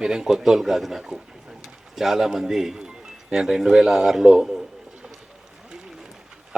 మీరేం కొత్త వాళ్ళు కాదు నాకు. చాలామంది నేను రెండు వేల ఆరులో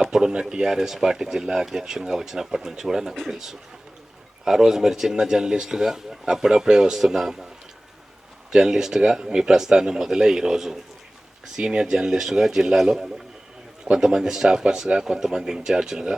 అప్పుడున్న టీఆర్ఎస్ పార్టీ జిల్లా అధ్యక్షునిగా వచ్చినప్పటి నుంచి కూడా నాకు తెలుసు. ఆ రోజు మీరు చిన్న జర్నలిస్టుగా అప్పుడప్పుడే వస్తున్న జర్నలిస్టుగా మీ ప్రస్థానం మొదలై ఈరోజు సీనియర్ జర్నలిస్టుగా జిల్లాలో కొంతమంది స్టాఫర్స్గా కొంతమంది ఇన్ఛార్జీలుగా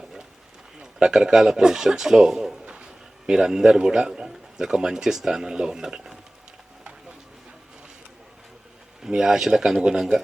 రకరకాల పొజిషన్స్లో మీరందరూ కూడా ఒక మంచి స్థానంలో ఉన్నారు. మీ ఆశలకు అనుగుణంగా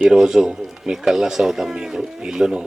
ఈరోజు మీ కళ్ళ సౌదం మీరు ఇల్లును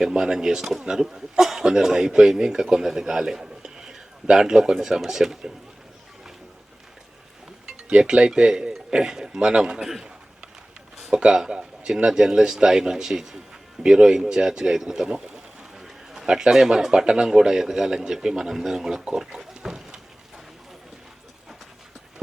నిర్మాణం చేసుకుంటున్నారు. కొందరిది అయిపోయింది ఇంకా కొందరిది కాలే. దాంట్లో కొన్ని సమస్యలు. ఎట్లయితే మనం ఒక చిన్న జర్నలిస్ట్ స్థాయి నుంచి బ్యూరో ఇన్ఛార్జ్గా ఎదుగుతామో అట్లనే మన పట్టణం కూడా ఎదగాలని చెప్పి మనందరం కూడా కోరుకో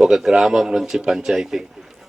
ఒక గ్రామం నుంచి పంచాయతీ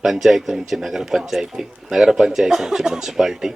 పంచాయతీ నుంచి నగర పంచాయతీ నగర పంచాయతీ నుంచి మున్సిపాలిటీ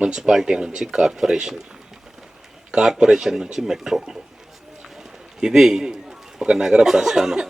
మున్సిపాలిటీ నుంచి కార్పొరేషన్ కార్పొరేషన్ నుంచి మెట్రో. ఇది ఒక నగర ప్రస్థానం.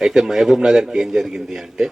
అయితే మహబూబ్ నగర్కి ఏం జరిగింది అంటే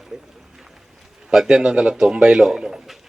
పద్దెనిమిది వందల తొంభైలో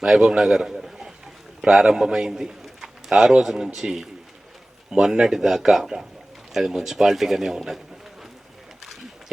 మహబూబ్ నగర్ ప్రారంభమైంది. ఆ రోజు నుంచి మొన్నటి దాకా అది మున్సిపాలిటీగానే ఉన్నది.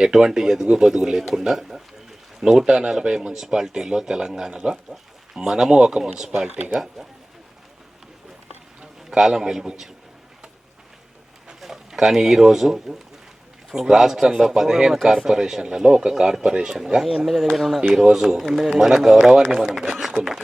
ఎటువంటి ఎదుగు బదుగు లేకుండా నూట నలభై మున్సిపాలిటీల్లో తెలంగాణలో మనము ఒక మున్సిపాలిటీగా కాలం వెలుబుచ్చాం కానీ ఈరోజు రాష్ట్రంలో పదిహేను కార్పొరేషన్లలో ఒక కార్పొరేషన్గా ఈరోజు మన గౌరవాన్ని మనం పెంచుకున్నాం.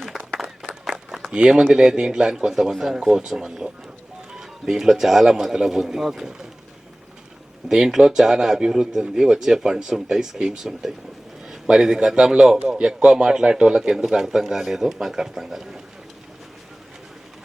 ఏముంది లేదు దీంట్లో అని కొంతమంది అనుకోవచ్చు మనలో. దీంట్లో చాలా మతలబు ఉంది. దీంట్లో చాలా అభివృద్ధి ఉంది. వచ్చే ఫండ్స్ ఉంటాయి స్కీమ్స్ ఉంటాయి. మరి ఇది గతంలో ఎక్కువ మాట్లాడే వాళ్ళకి ఎందుకు అర్థం కాలేదో? మాకు అర్థం కాలేదు.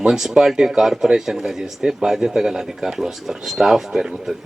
మున్సిపాలిటీ కార్పొరేషన్గా చేస్తే బాధ్యత గల అధికారులు వస్తారు. స్టాఫ్ పెరుగుతుంది.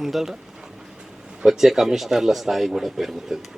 వచ్చే కమిషనర్ల స్థాయి కూడా పెరుగుతుంది.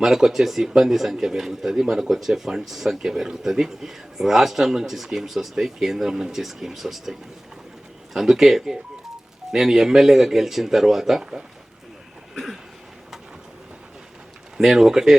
మనకు వచ్చే సిబ్బంది సంఖ్య పెరుగుతుంది. మనకు వచ్చే ఫండ్స్ సంఖ్య పెరుగుతుంది. రాష్ట్రం నుంచి స్కీమ్స్ వస్తాయి. కేంద్రం నుంచి స్కీమ్స్ వస్తాయి. అందుకే నేను ఎమ్మెల్యేగా గెలిచిన తర్వాత నేను ఒకటే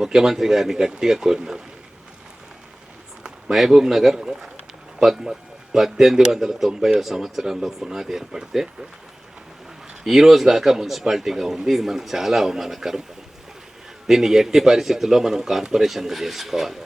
ముఖ్యమంత్రి గారిని గట్టిగా కోరినా. మహబూబ్ నగర్ పద్ పద్దెనిమిది వందల తొంభై సంవత్సరంలో పునాది ఏర్పడితే ఈ రోజు దాకా మున్సిపాలిటీగా ఉంది. ఇది మనకు చాలా అవమానకరం. దీన్ని ఎట్టి పరిస్థితుల్లో మనం కార్పొరేషన్గా చేసుకోవాలి.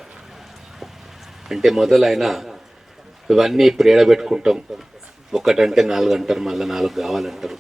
అంటే మొదలైన ఇవన్నీ ప్రేడ పెట్టుకుంటాం ఒకటంటే నాలుగు అంటారు మళ్ళీ నాలుగు కావాలంటారు.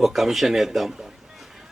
ఒక కమిషన్ వేద్దాం.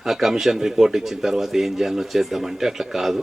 ఆ కమిషన్ రిపోర్ట్ ఇచ్చిన తర్వాత ఏం చేయాలో చేద్దామంటే అట్లా కాదు.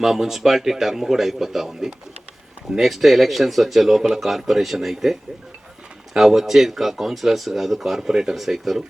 మా మున్సిపాలిటీ టర్మ్ కూడా అయిపోతూ ఉంది. నెక్స్ట్ ఎలక్షన్స్ వచ్చే లోపల కార్పొరేషన్ అయితే ఆ వచ్చేది కా- కౌన్సిలర్స్ కాదు కార్పొరేటర్స్ అవుతారు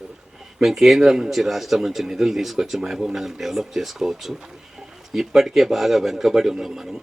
మేము కేంద్రం నుంచి రాష్ట్రం నుంచి నిధులు తీసుకొచ్చి మహబూబ్ నగర్ డెవలప్ చేసుకోవచ్చు. ఇప్పటికే బాగా వెనుకబడి ఉన్నాం మనం.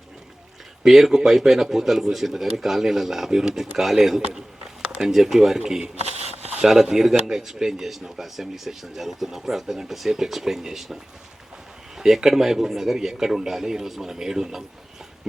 పేరుకు పైపైన పూతలు పూసింది కానీ కాలనీలలో అభివృద్ధి కాలేదు అని చెప్పి వారికి చాలా దీర్ఘంగా ఎక్స్ప్లెయిన్ చేసిన ఒక అసెంబ్లీ సెషన్ జరుగుతున్నప్పుడు అర్ధ గంట సేపు ఎక్స్ప్లెయిన్ చేసిన. ఎక్కడ మహబూబ్ నగర్ ఎక్కడ ఉండాలి? ఈరోజు మనం ఏడున్నాం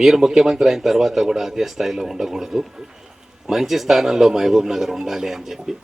మీరు ముఖ్యమంత్రి అయిన తర్వాత కూడా అదే స్థాయిలో ఉండకూడదు. మంచి స్థానంలో మహబూబ్ నగర్ ఉండాలి అని చెప్పి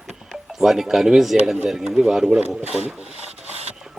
వారిని కన్విన్స్ చేయడం జరిగింది. వారు కూడా ఒప్పుకొని.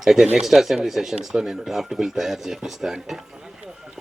అయితే నెక్స్ట్ అసెంబ్లీ సెషన్స్లో నేను డ్రాఫ్ట్ బిల్ తయారు చేపిస్తా అంటే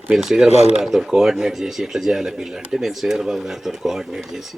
మీరు శ్రీధర్ బాబు గారితో కోఆర్డినేట్ చేసి ఎట్లా చేయాలి బిల్ అంటే నేను శ్రీధర్ బాబు గారితో కోఆర్డినేట్ చేసి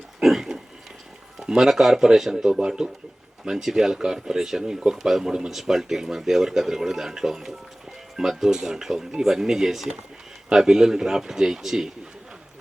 మన కార్పొరేషన్తో పాటు మంచిర్యాల కార్పొరేషన్ ఇంకొక పదమూడు మున్సిపాలిటీలు మన దేవరకద్ర కూడా దాంట్లో ఉంది. మద్దూరు దాంట్లో ఉంది. ఇవన్నీ చేసి ఆ బిల్లును డ్రాఫ్ట్ చేయించి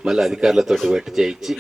మళ్ళీ అధికారులతో పెట్టి చేయించి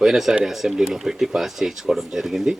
పోయినసారి అసెంబ్లీలో పెట్టి పాస్ చేయించుకోవడం జరిగింది.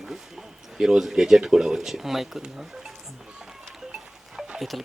ఈరోజు గెజెట్ కూడా వచ్చింది.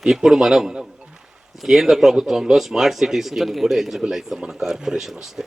ఇప్పుడు మనం కేంద్ర ప్రభుత్వంలో స్మార్ట్ సిటీ స్కీమ్ కూడా ఎలిజిబుల్ అవుతాం మన కార్పొరేషన్ వస్తే.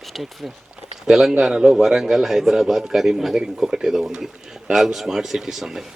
తెలంగాణలో వరంగల్ హైదరాబాద్ కరీంనగర్ ఇంకొకటి ఏదో ఉంది. నాలుగు స్మార్ట్ సిటీస్ ఉన్నాయి.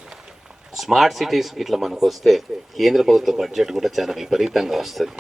స్మార్ట్ సిటీస్ ఇట్లా మనకు వస్తే కేంద్ర ప్రభుత్వ బడ్జెట్ కూడా చాలా విపరీతంగా వస్తుంది.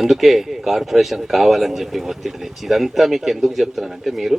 అందుకే కార్పొరేషన్ కావాలని చెప్పి ఒత్తిడి తెచ్చి ఇదంతా మీకు ఎందుకు చెప్తున్నానంటే మీరు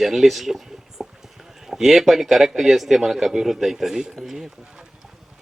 జర్నలిస్టులు. ఏ పని కరెక్ట్ చేస్తే మనకు అభివృద్ధి అవుతుంది?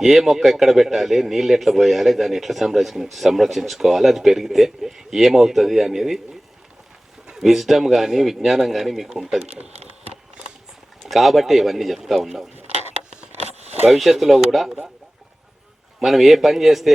ఏ మొక్క ఎక్కడ పెట్టాలి నీళ్ళు ఎట్లా పోయాలి దాన్ని ఎట్లా సంరక్షించ సంరక్షించుకోవాలి అది పెరిగితే ఏమవుతుంది అనేది విజ్డమ్ కానీ విజ్ఞానం కానీ మీకు ఉంటుంది కాబట్టి ఇవన్నీ చెప్తా ఉన్నాం. భవిష్యత్తులో కూడా మనం ఏ పని చేస్తే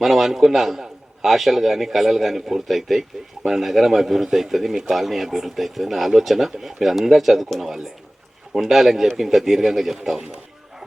మనం అనుకున్న ఆశలు కానీ కళలు కానీ పూర్తయితాయి మన నగరం అభివృద్ధి అవుతుంది మీ కాలనీ అభివృద్ధి అవుతుంది నా ఆలోచన మీరు అందరు చదువుకున్న వాళ్ళే. ఉండాలని చెప్పి ఇంత దీర్ఘంగా చెప్తా ఉన్నాం.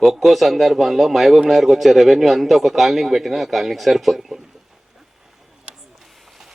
ఒక్కో సందర్భంలో మహబూబ్ నగర్కి వచ్చే రెవెన్యూ అంతా ఒక కాలనీకి పెట్టినా ఆ కాలనీకి సరిపోదు.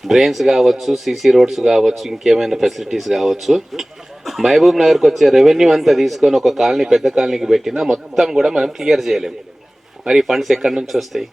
డ్రైన్స్ కావచ్చు సీసీ రోడ్స్ కావచ్చు ఇంకేమైనా ఫెసిలిటీస్ కావచ్చు. మహబూబ్ నగర్కి వచ్చే రెవెన్యూ అంతా తీసుకొని ఒక కాలనీ పెద్ద కాలనీకి పెట్టినా మొత్తం కూడా మనం క్లియర్ చేయలేము. మరి ఫండ్స్ ఎక్కడి నుంచి వస్తాయి?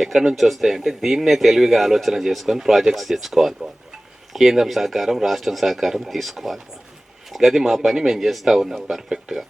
ఎక్కడి నుంచి వస్తాయి అంటే దీన్నే తెలివిగా ఆలోచన చేసుకొని ప్రాజెక్ట్స్ తెచ్చుకోవాలి. కేంద్రం సహకారం రాష్ట్రం సహకారం తీసుకోవాలి. గది మా పని మేము చేస్తూ ఉన్నాం పర్ఫెక్ట్గా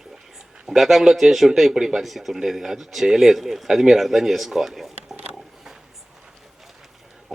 గతంలో చేసి ఉంటే ఇప్పుడు ఈ పరిస్థితి ఉండేది కాదు చేయలేదు. అది మీరు అర్థం చేసుకోవాలి.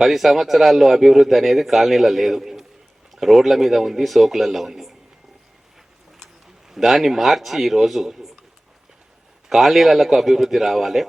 పది సంవత్సరాల్లో అభివృద్ధి అనేది కాలనీలో లేదు. రోడ్ల మీద ఉంది సోకులలో ఉంది. దాన్ని మార్చి ఈరోజు కాలనీలకు అభివృద్ధి రావాలి.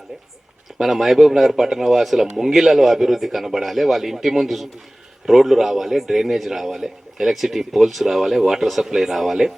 మన మహబూబ్ నగర్ పట్టణ వాసుల ముంగిలలో అభివృద్ధి కనబడాలి. వాళ్ళ ఇంటి ముందు రోడ్లు రావాలి డ్రైనేజ్ రావాలి ఎలక్ట్రిసిటీ పోల్స్ రావాలి వాటర్ సప్లై రావాలి.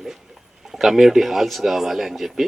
కమ్యూనిటీ హాల్స్ కావాలి అని చెప్పి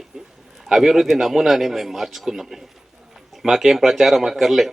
అభివృద్ధి నమూనానే మేము మార్చుకున్నాం. మాకేం ప్రచారం అక్కర్లే.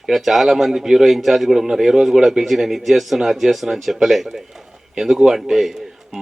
ఇక్కడ చాలా మంది బ్యూరో ఇన్ఛార్జ్ కూడా ఉన్నారు. ఏ రోజు కూడా పిలిచి నేను ఇది చేస్తున్నా అది చేస్తున్నా అని చెప్పలే. ఎందుకు అంటే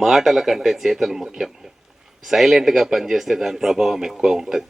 మాటల కంటే చేతలు ముఖ్యం. సైలెంట్గా పనిచేస్తే దాని ప్రభావం ఎక్కువ ఉంటుంది.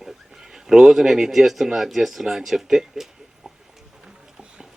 రోజు నేను ఇది చేస్తున్నా అది చేస్తున్నా అని చెప్తే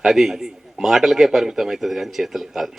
అది మాటలకే పరిమితం అవుతుంది కానీ చేతలు కాదు.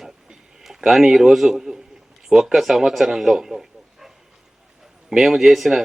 కానీ ఈరోజు ఒక్క సంవత్సరంలో మేము చేసిన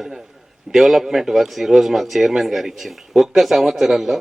డెవలప్మెంట్ వర్క్స్ ఈరోజు మాకు చైర్మన్ గారు ఇచ్చిండ్రు. ఒక్క సంవత్సరంలో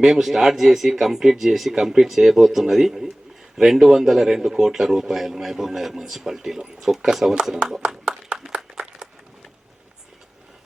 మేము స్టార్ట్ చేసి కంప్లీట్ చేసి కంప్లీట్ చేయబోతున్నది రెండు వందల రెండు కోట్ల రూపాయలు మహబూబ్ నగర్ మున్సిపాలిటీలో. ఒక్క సంవత్సరంలో.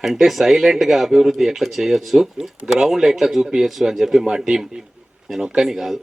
అంటే సైలెంట్గా అభివృద్ధి ఎట్లా చేయొచ్చు గ్రౌండ్ ఎట్లా చూపించచ్చు అని చెప్పి మా టీం నేను ఒక్కని కాదు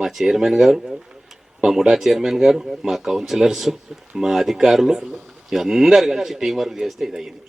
మా చైర్మన్ గారు మా ముడా చైర్మన్ గారు మా కౌన్సిలర్స్ మా అధికారులు అందరు కలిసి టీం వర్క్ చేస్తే ఇది అయ్యింది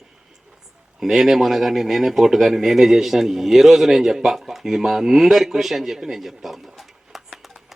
నేనే మొనగాని నేనే పోటు కానీ నేనే చేసినాను ఏ రోజు నేను చెప్పా ఇది మా అందరి కృషి అని చెప్పి నేను చెప్తా ఉన్నా.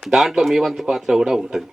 దాంట్లో మీ వంతు పాత్ర కూడా ఉంటుంది.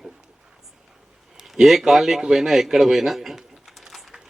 ఏ కాలనీకి పోయినా ఎక్కడ పోయినా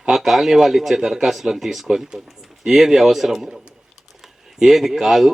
ఆ కాలనీ వాళ్ళు ఇచ్చే దరఖాస్తులను తీసుకొని ఏది అవసరము ఏది కాదు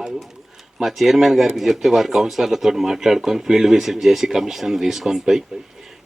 మా చైర్మన్ గారికి చెప్తే వారి కౌన్సిలర్లతో మాట్లాడుకొని ఫీల్డ్ విజిట్ చేసి కమిషన్ తీసుకొని పోయి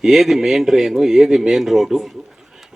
ఏది మెయిన్ డ్రైను ఏది మెయిన్ రోడ్డు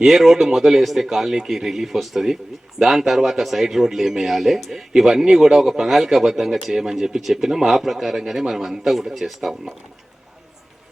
ఏ రోడ్డు మొదలేస్తే కాలనీకి రిలీఫ్ వస్తుంది దాని తర్వాత సైడ్ రోడ్లు ఏమేయాలి ఇవన్నీ కూడా ఒక ప్రణాళికాబద్ధంగా చేయమని చెప్పి చెప్పినాం ఆ ప్రకారంగానే మనం అంతా కూడా చేస్తా ఉన్నాం.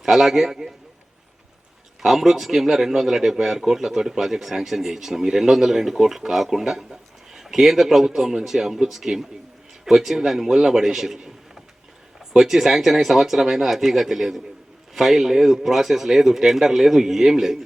అలాగే అమృత్ స్కీమ్లో రెండు వందల డెబ్బై ఆరు కోట్లతోటి ప్రాజెక్ట్ శాంక్షన్ చేయించినాం. ఈ రెండు వందల రెండు కోట్లు కాకుండా కేంద్ర ప్రభుత్వం నుంచి అమృత్ స్కీమ్ వచ్చింది దాన్ని మూలన పడేసారు వచ్చి శాంక్షన్ అయ్యే సంవత్సరమైనా అతిగతి లేదు ఫైల్ లేదు ప్రాసెస్ లేదు టెండర్ లేదు ఏం లేదు.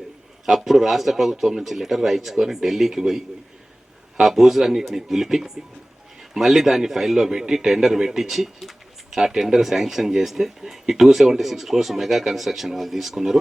అప్పుడు రాష్ట్ర ప్రభుత్వం నుంచి లెటర్ రాయించుకొని ఢిల్లీకి పోయి ఆ భూజులన్నింటినీ దులిపి మళ్ళీ దాన్ని ఫైల్లో పెట్టి టెండర్ పెట్టించి ఆ టెండర్ శాంక్షన్ చేస్తే ఈ two seventy six crores Mega Construction వాళ్ళు తీసుకున్నారు.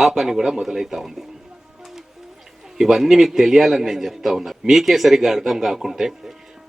ఆ పని కూడా మొదలైతా ఉంది. ఇవన్నీ మీకు తెలియాలని నేను చెప్తా ఉన్నా. మీకే సరిగ్గా అర్థం కాకుంటే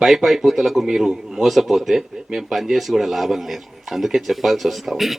పై పై పూతలకు మీరు మోసపోతే మేము పనిచేసి కూడా లాభం లేదు. అందుకే చెప్పాల్సి వస్తా ఉంది.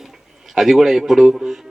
అది కూడా ఇప్పుడు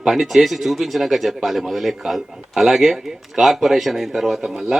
పని చేసి చూపించినాక చెప్పాలి మొదలే కాదు. అలాగే కార్పొరేషన్ అయిన తర్వాత మళ్ళా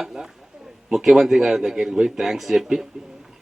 ముఖ్యమంత్రి గారి దగ్గరికి పోయి థ్యాంక్స్ చెప్పి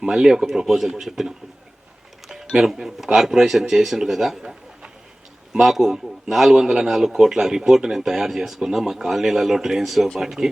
మళ్ళీ ఒక ప్రపోజల్ చెప్పినాం. మీరు కార్పొరేషన్ చేసిండ్రు కదా మాకు నాలుగు వందల నాలుగు కోట్ల రిపోర్ట్ నేను తయారు చేసుకున్నా మా కాలనీలలో డ్రైన్స్ వాటికి.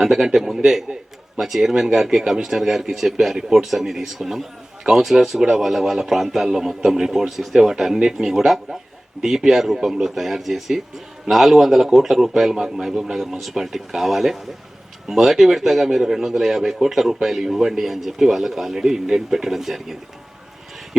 అంతకంటే ముందే మా చైర్మన్ గారికి కమిషనర్ గారికి చెప్పి ఆ రిపోర్ట్స్ అన్ని తీసుకున్నాం. కౌన్సిలర్స్ కూడా వాళ్ళ వాళ్ళ ప్రాంతాల్లో మొత్తం రిపోర్ట్స్ ఇస్తే వాటి అన్నిటినీ కూడా డిపిఆర్ రూపంలో తయారు చేసి నాలుగు వందల కోట్ల రూపాయలు మాకు మహబూబ్ నగర్ మున్సిపాలిటీకి కావాలి. మొదటి విడతగా మీరు రెండు వందల యాభై కోట్ల రూపాయలు ఇవ్వండి అని చెప్పి వాళ్ళకి ఆల్రెడీ ఇండెంట్ పెట్టడం జరిగింది.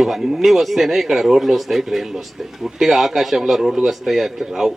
ఇవన్నీ వస్తేనే ఇక్కడ రోడ్లు వస్తాయి ట్రైన్లు వస్తాయి. ఉట్టిగా ఆకాశంలో రోడ్లు వస్తాయి అంటే రావు.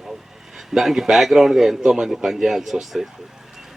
దానికి బ్యాక్గ్రౌండ్గా ఎంతోమంది ఎంతో మంది పనిచేయాల్సి వస్తుంది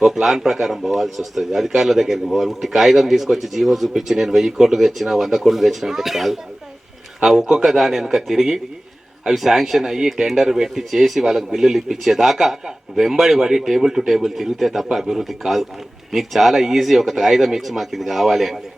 ఓ ప్లాన్ ప్రకారం పోవాల్సి వస్తుంది అధికారుల దగ్గరికి పోవాలి. ఉట్టి కాగితం తీసుకొచ్చి జీవో చూపించి నేను వెయ్యి కోట్లు తెచ్చిన వంద కోట్లు తెచ్చిన అంటే కాదు. ఆ ఒక్కొక్క దాని వెనుక తిరిగి అవి శాంక్షన్ అయ్యి టెండర్ పెట్టి చేసి వాళ్ళకి బిల్లులు ఇప్పించేదాకా వెంబడి పడి టేబుల్ టు టేబుల్ తిరిగితే తప్ప అభివృద్ధి కాదు. మీకు చాలా ఈజీ ఒక కాగితం ఇచ్చి మాకు ఇది కావాలి అని.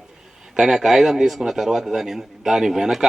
కానీ ఆ కాగితం తీసుకున్న తర్వాత దాని దాని వెనక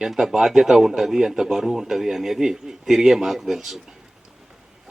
ఎంత బాధ్యత ఉంటుంది ఎంత బరువు ఉంటుంది అనేది తిరిగే మాకు తెలుసు.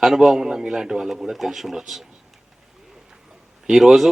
అనుభవం ఉన్న మీలాంటి వాళ్ళకు కూడా తెలిసి ఉండొచ్చు. ఈరోజు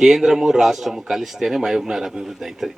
కేంద్రము రాష్ట్రము కలిస్తేనే మహబూబ్నగర్ అభివృద్ధి అవుతుంది.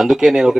అందుకే నేను ఒక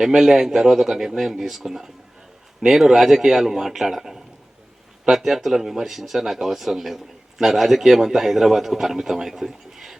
ఎమ్మెల్యే అయిన తర్వాత ఒక నిర్ణయం తీసుకున్నా. నేను రాజకీయాలు మాట్లాడా. ప్రత్యర్థులను విమర్శించ నాకు అవసరం లేదు. నా రాజకీయం అంతా హైదరాబాద్కు పరిమితం అవుతుంది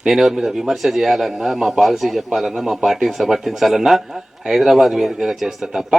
నేను ఎవరి మీద విమర్శ చేయాలన్నా మా పాలసీ చెప్పాలన్నా మా పార్టీని సమర్థించాలన్నా హైదరాబాద్ వేదికగా చేస్తా తప్ప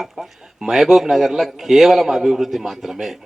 మహబూబ్ నగర్లో కేవలం అభివృద్ధి మాత్రమే.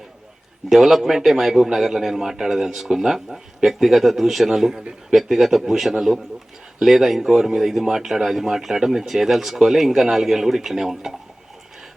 డెవలప్మెంటే మహబూబ్ నగర్లో నేను మాట్లాడదలుచుకున్నా. వ్యక్తిగత దూషణలు వ్యక్తిగత భూషణలు లేదా ఇంకోరి మీద ఇది మాట్లాడు అది మాట్లాడడం నేను చేయదలుచుకోలే ఇంకా నాలుగేళ్ళు కూడా ఇట్లనే ఉంటా.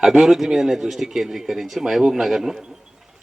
అభివృద్ధి మీద నేను దృష్టి కేంద్రీకరించి మహబూబ్ నగర్ను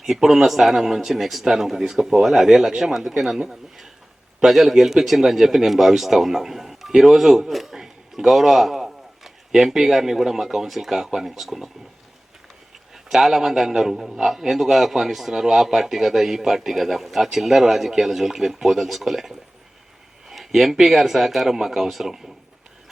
ఇప్పుడున్న స్థానం నుంచి నెక్స్ట్ స్థానంకి తీసుకుపోవాలి. అదే లక్ష్యం. అందుకే నన్ను ప్రజలు గెలిపించిందని చెప్పి నేను భావిస్తూ ఉన్నా. ఈరోజు గౌరవ ఎంపీ గారిని కూడా మా కౌన్సిల్కి ఆహ్వానించుకున్నాం. చాలా మంది అన్నారు ఎందుకు ఆహ్వానిస్తున్నారు? ఆ పార్టీ కదా ఈ పార్టీ కదా. ఆ చిల్లర రాజకీయాల జోలికి నేను పోదలుచుకోలే. ఎంపీ గారి సహకారం మాకు అవసరం.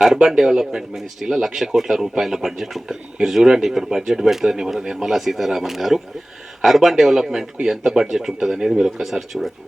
అర్బన్ డెవలప్మెంట్ మినిస్ట్రీలో లక్ష కోట్ల రూపాయల బడ్జెట్ ఉంటుంది. మీరు చూడండి ఇప్పుడు బడ్జెట్ పెడుతుంది నిర్మలా సీతారామన్ గారు. అర్బన్ డెవలప్మెంట్కు ఎంత బడ్జెట్ ఉంటుంది అనేది మీరు ఒక్కసారి చూడండి.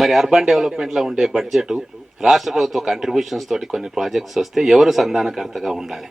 మరి అర్బన్ డెవలప్మెంట్లో ఉండే బడ్జెట్ రాష్ట్ర ప్రభుత్వ కంట్రిబ్యూషన్స్ తోటి కొన్ని ప్రాజెక్ట్స్ వస్తే ఎవరు సంధానకర్తగా ఉండాలి?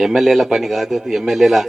ఎమ్మెల్యేల పని కాదు ఎమ్మెల్యేల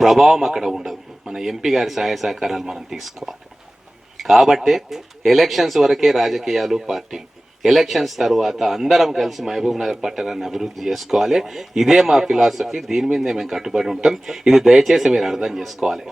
ప్రభావం అక్కడ ఉండదు. మన ఎంపీ గారి సహాయ సహకారాలు మనం తీసుకోవాలి. కాబట్టే ఎలక్షన్స్ వరకే రాజకీయాలు పార్టీలు ఎలక్షన్స్ తర్వాత అందరం కలిసి మహబూబ్ నగర్ పట్టణాన్ని అభివృద్ధి చేసుకోవాలి. ఇదే మా ఫిలాసఫీ. దీని మీదే మేము కట్టుబడి ఉంటాం. ఇది దయచేసి మీరు అర్థం చేసుకోవాలి.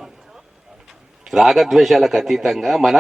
రాగద్వేషాలకు అతీతంగా మన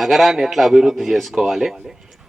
నగరాన్ని ఎట్లా అభివృద్ధి చేసుకోవాలి?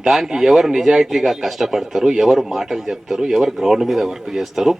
దానికి ఎవరు నిజాయితీగా కష్టపడతారు? ఎవరు మాటలు చెప్తారు? ఎవరు గ్రౌండ్ మీద వర్క్ చేస్తారు?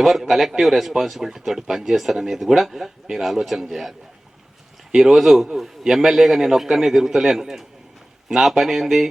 ఎవరు కలెక్టివ్ రెస్పాన్సిబిలిటీ తోటి పనిచేస్తారు అనేది కూడా మీరు ఆలోచన చేయాలి. ఈరోజు ఎమ్మెల్యేగా నేను ఒక్కరిని తిరుగుతలేను. నా పని ఏంది?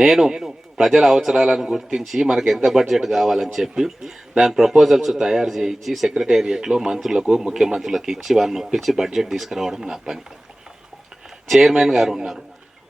నేను ప్రజల అవసరాలను గుర్తించి మనకు ఎంత బడ్జెట్ కావాలని చెప్పి దాని ప్రపోజల్స్ తయారు చేయించి సెక్రటేరియట్లో మంత్రులకు ముఖ్యమంత్రులకు ఇచ్చి వారిని ఒప్పించి బడ్జెట్ తీసుకురావడం నా పని. చైర్మన్ గారు ఉన్నారు.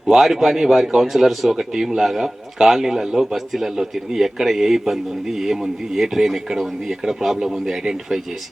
వారి పని వారి కౌన్సిలర్స్ ఒక టీం లాగా కాలనీలలో బస్తీలలో తిరిగి ఎక్కడ ఏ ఇబ్బంది ఉంది ఏముంది ఏ డ్రైన్ ఎక్కడ ఉంది ఎక్కడ ప్రాబ్లం ఉంది ఐడెంటిఫై చేసి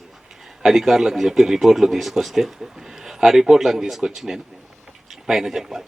అధికారులకు చెప్పి రిపోర్ట్లు తీసుకొస్తే ఆ రిపోర్ట్లను తీసుకొచ్చి నేను పైన చెప్పాలి.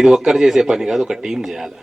ఇది ఒక్కరు చేసే పని కాదు ఒక టీం చేయాలి.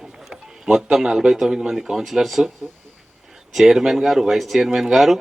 మొత్తం నలభై తొమ్మిది మంది కౌన్సిలర్స్ చైర్మన్ గారు వైస్ చైర్మన్ గారు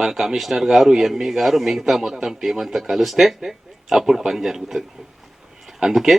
మన కమిషనర్ గారు ఎంఈ గారు మిగతా మొత్తం టీం అంతా కలిస్తే అప్పుడు పని జరుగుతుంది. అందుకే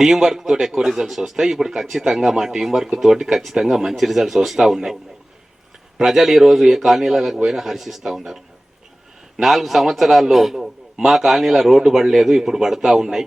టీం వర్క్ తోటి ఎక్కువ రిజల్ట్స్ వస్తాయి. ఇప్పుడు ఖచ్చితంగా మా టీం వర్క్ తోటి ఖచ్చితంగా మంచి రిజల్ట్స్ వస్తూ ఉన్నాయి. ప్రజలు ఈరోజు ఏ కాలనీలకు పోయినా హర్షిస్తూ ఉన్నారు. నాలుగు సంవత్సరాల్లో మా కాలనీల రోడ్డు పడలేదు ఇప్పుడు పడతా ఉన్నాయి.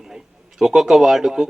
ఒక్కొక్క వార్డుకు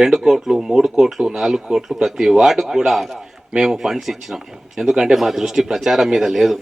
రెండు కోట్లు మూడు కోట్లు నాలుగు కోట్లు ప్రతి వార్డుకు కూడా మేము ఫండ్స్ ఇచ్చినాం. ఎందుకంటే మా దృష్టి ప్రచారం మీద లేదు.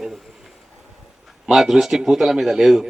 మా దృష్టి పూతల మీద లేదు.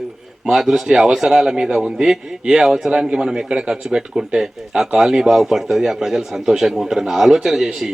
మా దృష్టి అవసరాల మీద ఉంది. ఏ అవసరానికి మనం ఎక్కడ ఖర్చు పెట్టుకుంటే ఆ కాలనీ బాగుపడుతుంది ఆ ప్రజలు సంతోషంగా ఉంటారన్న ఆలోచన చేసి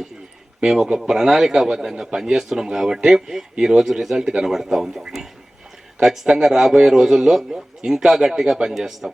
మేము ఒక ప్రణాళికాబద్ధంగా పనిచేస్తున్నాం కాబట్టి ఈరోజు రిజల్ట్ కనబడతా ఉంది. ఖచ్చితంగా రాబోయే రోజుల్లో ఇంకా గట్టిగా పనిచేస్తాం.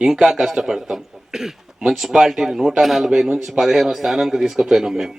ఇంకా కష్టపడతాం. మున్సిపాలిటీని నూట నలభై నుంచి పదిహేనో స్థానానికి తీసుకుపోయినాం మేము.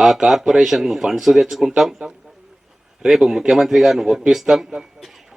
ఆ కార్పొరేషన్ ఫండ్స్ తెచ్చుకుంటాం. రేపు ముఖ్యమంత్రి గారిని ఒప్పిస్తాం.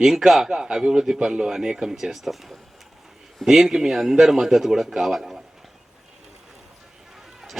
ఇంకా అభివృద్ధి పనులు అనేకం చేస్తాం. దీనికి మీ అందరి మద్దతు కూడా కావాలి.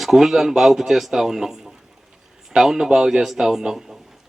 స్కూళ్ళను బాగు చేస్తూ ఉన్నాం. టౌన్ను బాగు చేస్తూ ఉన్నాం.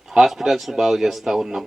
హాస్పిటల్స్ను బాగు చేస్తూ ఉన్నాం.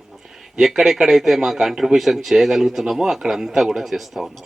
ఎక్కడెక్కడైతే మా కంట్రిబ్యూషన్ చేయగలుగుతున్నామో అక్కడ అంతా కూడా చేస్తూ ఉన్నాం.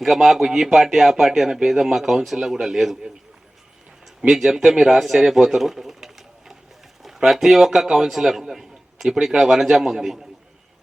ఇంకా మాకు ఈ పార్టీ ఆ పార్టీ అనే భేదం మా కౌన్సిల్లో కూడా లేదు. మీకు చెప్తే మీరు ఆశ్చర్యపోతారు. ప్రతి ఒక్క కౌన్సిలర్ ఇప్పుడు ఇక్కడ వనజమ్మ ఉంది.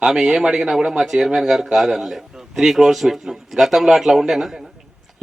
ఆమె ఏం అడిగినా కూడా మా చైర్మన్ గారు కాదనలే. త్రీ క్రోర్స్ పెట్టినాం. గతంలో అట్లా ఉండేనా?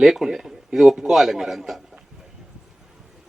లేకుండే. ఇది ఒప్పుకోవాలి మీరంతా.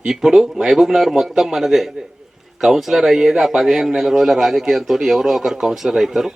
ఇప్పుడు మహబూబ్ నగర్ మొత్తం మనదే. కౌన్సిలర్ అయ్యేది ఆ పదిహేను నెల రోజుల రాజకీయంతో ఎవరో ఒకరు కౌన్సిలర్ అవుతారు.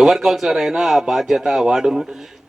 ఎవరు కౌన్సిలర్ అయినా ఆ బాధ్యత ఆ వార్డును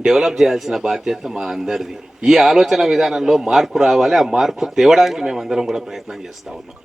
డెవలప్ చేయాల్సిన బాధ్యత మా అందరిది. ఈ ఆలోచన విధానంలో మార్పు రావాలి. ఆ మార్పు తేవడానికి మేమందరం కూడా ప్రయత్నం చేస్తా ఉన్నాం.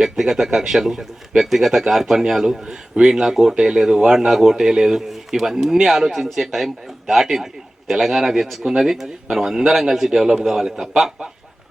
వ్యక్తిగత కక్షలు వ్యక్తిగత కార్పణ్యాలు వీడు నాకు ఓటేయలేదు వాడు నాకు ఓటేయలేదు ఇవన్నీ ఆలోచించే టైం దాటింది. తెలంగాణ తెచ్చుకున్నది మనం అందరం కలిసి డెవలప్ కావాలి తప్ప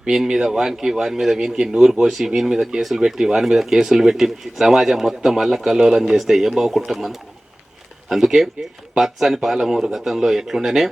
వీని మీద వానికి వాని మీద వీనికి నూరు పోసి వీని మీద కేసులు పెట్టి వాని మీద కేసులు పెట్టి సమాజం మొత్తం మళ్ళా కల్లోలం చేస్తే ఏం బాగుకుంటాం మనం? అందుకే పచ్చని పాలమూరు గతంలో ఎట్లుండనే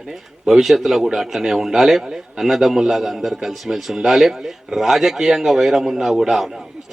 భవిష్యత్తులో కూడా అట్లనే ఉండాలి. అన్నదమ్ముల్లాగా అందరు కలిసిమెలిసి ఉండాలి. రాజకీయంగా వైరం ఉన్నా కూడా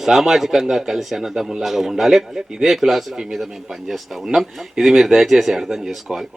సామాజికంగా కలిసి అన్నదమ్ముల్లాగా ఉండాలి. ఇదే ఫిలాసఫీ మీద మేము పనిచేస్తూ ఉన్నాం. ఇది మీరు దయచేసి అర్థం చేసుకోవాలి.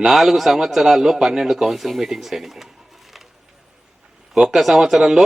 నాలుగు సంవత్సరాల్లో పన్నెండు కౌన్సిల్ మీటింగ్స్ అయినాయి. ఒక్క సంవత్సరంలో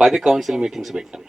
పది కౌన్సిల్ మీటింగ్స్ పెట్టాం.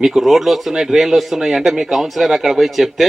మీకు రోడ్లు వస్తున్నాయి డ్రైన్లు వస్తున్నాయి అంటే మీ కౌన్సిలర్ అక్కడ పోయి చెప్తే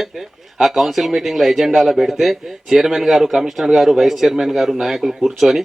ఆ కౌన్సిల్ మీటింగ్లో ఎజెండాలో పెడితే చైర్మన్ గారు కమిషనర్ గారు వైస్ చైర్మన్ గారు నాయకులు కూర్చొని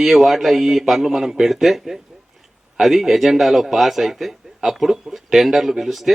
ఈ వాటిలో ఈ పనులు మనం పెడితే అది ఎజెండాలో పాస్ అయితే అప్పుడు టెండర్లు పిలిస్తే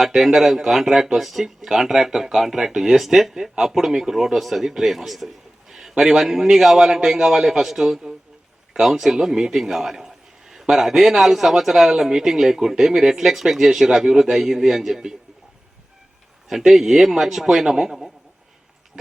ఆ టెండర్ కాంట్రాక్ట్ వచ్చి కాంట్రాక్టర్ కాంట్రాక్ట్ చేస్తే అప్పుడు మీకు రోడ్ వస్తుంది డ్రైన్ వస్తుంది. మరి ఇవన్నీ కావాలంటే ఏం కావాలి ఫస్ట్ కౌన్సిల్లో మీటింగ్ కావాలి. మరి అదే నాలుగు సంవత్సరాల మీటింగ్ లేకుంటే మీరు ఎట్లా ఎక్స్పెక్ట్ చేసారు అభివృద్ధి అయ్యింది అని చెప్పి? అంటే ఏం మర్చిపోయినామో?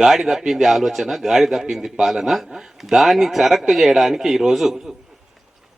గాడి తప్పింది ఆలోచన గాడి తప్పింది పాలన దాన్ని కరెక్ట్ చేయడానికి ఈరోజు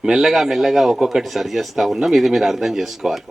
మెల్లగా మెల్లగా ఒక్కొక్కటి సరి చేస్తూ ఉన్నాం. ఇది మీరు అర్థం చేసుకోవాలి.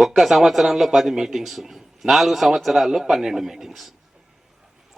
ఒక్క సంవత్సరంలో పది మీటింగ్స్ నాలుగు సంవత్సరాల్లో పన్నెండు మీటింగ్స్.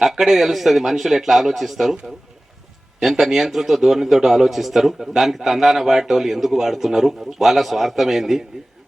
అక్కడే తెలుస్తుంది మనుషులు ఎట్లా ఆలోచిస్తారు? ఎంత నియంత్రణతో ధోరణితో ఆలోచిస్తారు? దానికి తందాన వాడేటోళ్ళు ఎందుకు వాడుతున్నారు? వాళ్ళ స్వార్థం ఏంది?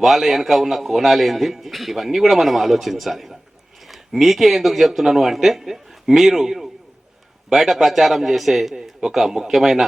వాళ్ళ వెనక ఉన్న కోణాలేంది ఇవన్నీ కూడా మనం ఆలోచించాలి. మీకే ఎందుకు చెప్తున్నాను అంటే మీరు బయట ప్రచారం చేసే ఒక ముఖ్యమైన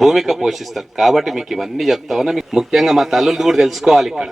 భూమిక పోషిస్తారు. కాబట్టి మీకు ఇవన్నీ చెప్తా ఉన్నా మీకు ముఖ్యంగా మా తల్లులు కూడా తెలుసుకోవాలి ఇక్కడ.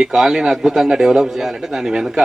ఈ కాలనీని అద్భుతంగా డెవలప్ చేయాలంటే దాని వెనుక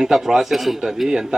ఎంత ప్రాసెస్ ఉంటుంది ఎంత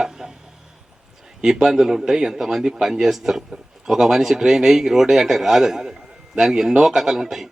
ఇబ్బందులు ఉంటాయి ఎంతమంది పని చేస్తారు. ఒక మనిషి ట్రైన్ అయ్యి రోడ్ అంటే రాదు అది. దానికి ఎన్నో కథలు ఉంటాయి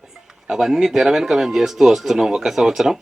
అవన్నీ తెర వెనుక మేము చేస్తూ వస్తున్నాం ఒక సంవత్సరం.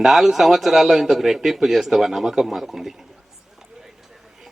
నాలుగు సంవత్సరాల్లో ఇంతకు రెట్టింపు చేస్తాం నమ్మకం మాకుంది.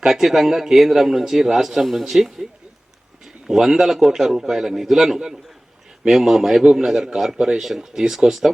ఖచ్చితంగా కేంద్రం నుంచి రాష్ట్రం నుంచి వందల కోట్ల రూపాయల నిధులను మేము మా మహబూబ్ నగర్ కార్పొరేషన్ తీసుకొస్తాం.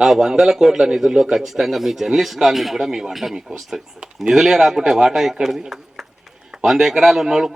ఆ వందల కోట్ల నిధుల్లో ఖచ్చితంగా మీ జర్నలిస్ట్ కాలనీ కూడా మీ వాటా మీకు వస్తుంది. నిధులే రాకుంటే వాటా ఎక్కడిది? వంద ఎకరాలు ఉన్నోడు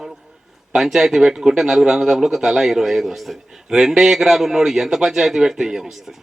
పంచాయతీ పెట్టుకుంటే నలుగురు అన్నదమ్ములకు తలా ఇరవై ఐదు వస్తుంది. రెండే ఎకరాలు ఉన్నోడు ఎంత పంచాయతీ పెడితే ఏం వస్తుంది?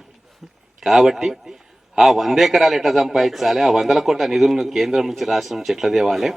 కాబట్టి ఆ వంద ఎకరాలు ఎట్లా సంపాదించాలి? ఆ వందల కోట్ల నిధులను కేంద్రం నుంచి రాష్ట్రం నుంచి ఎట్లా తేవాలి?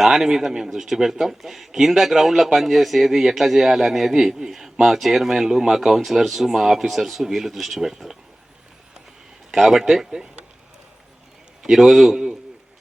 దాని మీద మేము దృష్టి పెడతాం. కింద గ్రౌండ్లో పనిచేసేది ఎట్లా చేయాలి అనేది మా చైర్మన్లు మా కౌన్సిలర్స్ మా ఆఫీసర్స్ వీళ్ళు దృష్టి పెడతారు. కాబట్టి ఈరోజు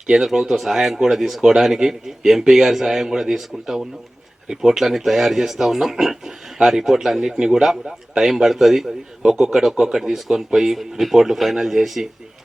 కేంద్ర ప్రభుత్వ సహాయం కూడా తీసుకోవడానికి ఎంపీ గారి సహాయం కూడా తీసుకుంటా ఉన్నాం. రిపోర్ట్లన్నీ తయారు చేస్తూ ఉన్నాం. ఆ రిపోర్ట్లన్నిటిని కూడా టైం పడుతుంది. ఒక్కొక్కటి ఒక్కొక్కటి తీసుకొని పోయి రిపోర్ట్లు ఫైనల్ చేసి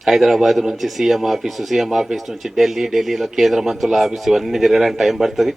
హైదరాబాద్ నుంచి సీఎం ఆఫీసు సీఎం ఆఫీస్ నుంచి ఢిల్లీ ఢిల్లీలో కేంద్ర మంత్రుల ఆఫీసు ఇవన్నీ జరగడానికి టైం పడుతుంది.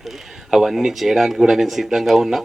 అవన్నీ చేయడానికి కూడా నేను సిద్ధంగా ఉన్నా.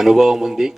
అనుభవం ఉంది.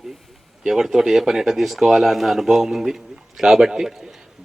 ఎవరితోటి ఏ పని ఎట తీసుకోవాలా అన్న అనుభవం ఉంది. కాబట్టి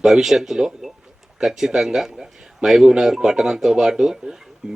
భవిష్యత్తులో ఖచ్చితంగా మహబూబ్ నగర్ పట్టణంతో పాటు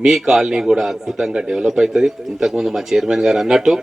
మీ కాలనీ కూడా అద్భుతంగా డెవలప్ అవుతుంది. ఇంతకుముందు మా చైర్మన్ గారు అన్నట్టు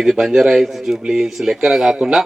ఇది బంజారాయిల్స్ జూబ్లీ హిల్స్ లెక్కన కాకుండా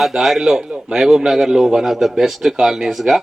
ఆ దారిలో మహబూబ్ నగర్లో వన్ ఆఫ్ ద బెస్ట్ కాలనీస్గా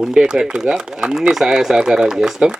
ఉండేటట్టుగా అన్ని సహాయ సహకారాలు చేస్తాం.